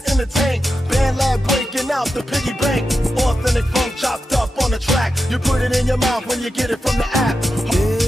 gas in the tank. BandLab breaking out the piggy bank. Authentic funk chopped up on the track. You put it in your mouth when you get it from the app. Boom,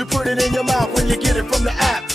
You put it in your mouth when you get it from the app.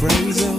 friends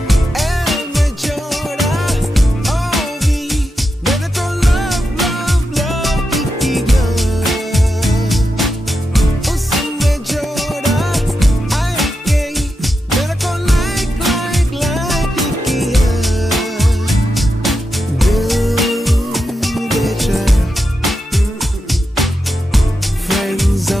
signs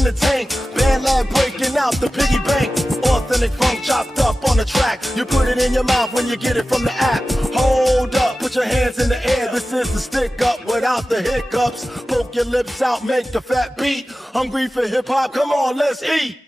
in the tank. BandLab breaking out the piggy bank. Authentic funk chopped up on the track. You put it in your mouth when you get it from the app. Hold up, put your hands in the air. This is the stick up without the hiccups. Poke your lips out, make the fat beat. Hungry for hip hop, come on, let's eat.